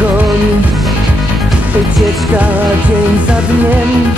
goni Ucieczka dzień za dniem.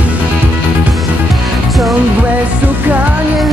Ciągłe szukanie.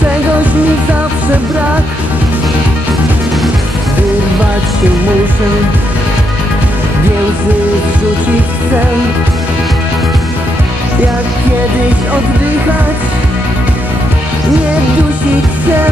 Czegoś mi zawsze brak. Wyrwać się muszę. Więzy wrzucić chcę. Jak kiedyś oddychać. Nie dusić się.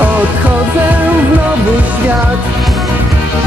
Odchodzę w nowy świat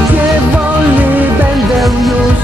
Gdzie wolny będę już?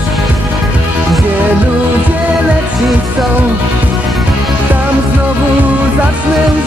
Gdzie ludzie lepsi są? Tam znowu zacznę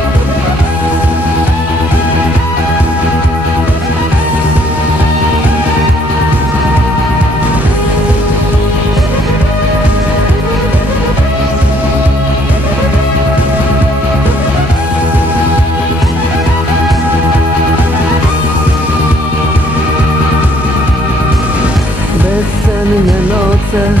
noce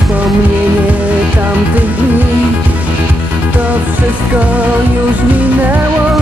Wspomnienie tamtych dni. To wszystko już minęło.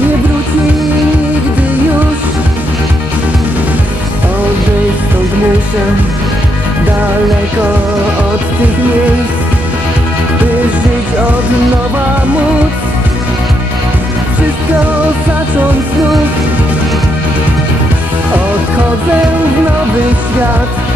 Nie wróci nigdy już. Odejść stąd muszę Daleko od tych miejsc By żyć od nowa móc Wszystko zacząć znów. Odchodzę w nowy świat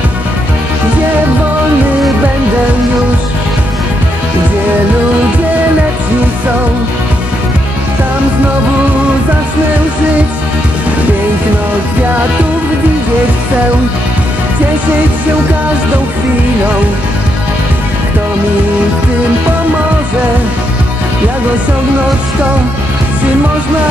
Gdzie wolny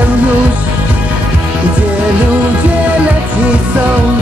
będę już Gdzie ludzie lepsi są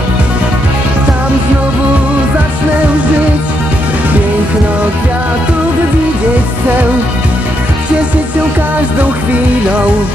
Tam znowu zacznę żyć. Piękno kwiatów widzieć chcę Cieszyć się każdą chwilą.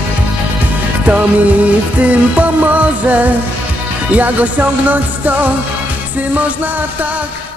Kto mi w tym pomoże? Jak osiągnąć to? Czy można tak?